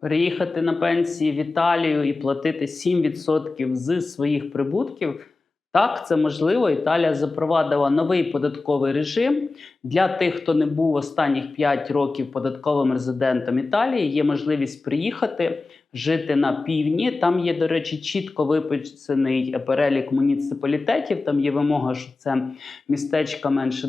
Переїхати на пенсії в Італію і платити 7% з своїх прибутків. Так, це можливо. Італія запровадила новий податковий режим для тих, хто не був останніх 5 років податковим резидентом Італії. Є можливість приїхати, жити на півдні. Там є, до речі, чітко виписаний перелік муніципалітетів. Там є вимога, що це містечка менше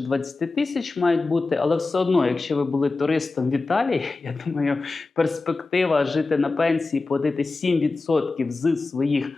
20 тисяч мають бути. Але все одно, якщо ви були туристом в Італії, я думаю, перспектива жити на пенсії, платити 7% з своїх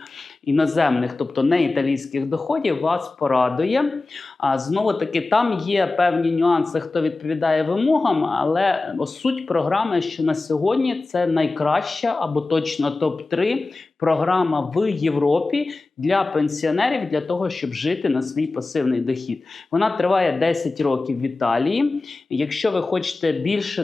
іноземних, тобто не італійських доходів, вас порадує. А знову таки, там є певні нюанси, хто відповідає вимогам, але суть програми, що на сьогодні це найкраща або точно топ-3 програма в Європі для пенсіонерів для того, щоб жити на свій пасивний дохід. Вона триває 10 років в Італії. Якщо ви хочете більше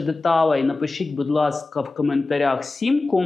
деталей, напишіть, будь ласка, в коментарях сімку.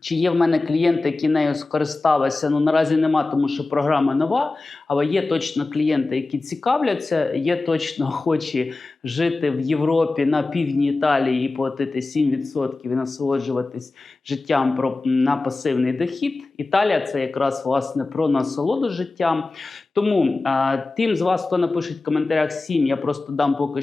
Чи є в мене клієнти, які нею скористалися? Ну наразі нема, тому що програма нова. Але є точно клієнти, які цікавляться, є точно охочі жити в Європі на півдні Італії і платити 7% і насолоджуватись життям про на пасивний дохід. Італія це якраз власне про насолоду життям. Тому а, тим з вас, хто напише в коментарях 7, я просто дам поки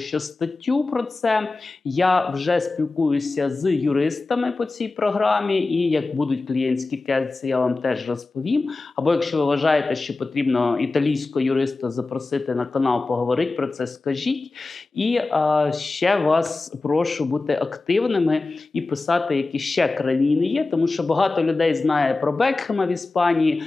що статтю про це. Я вже спілкуюся з юристами по цій програмі, і як будуть клієнтські кейси, я вам теж розповім. Або якщо ви вважаєте, що потрібно італійського юриста запросити на канал, поговорити про це, скажіть. І а, ще вас прошу бути активними і писати, які ще країни є, тому що багато людей знає про Бекхема в Іспанії,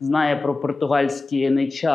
знає про португальські португальський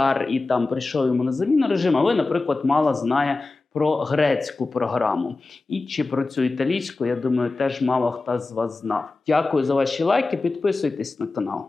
NHR і там прийшов йому на заміну режим. але, наприклад, мало знає про грецьку програму. І чи про цю італійську, я думаю, теж мало хто з вас знав. Дякую за ваші лайки. Підписуйтесь на канал.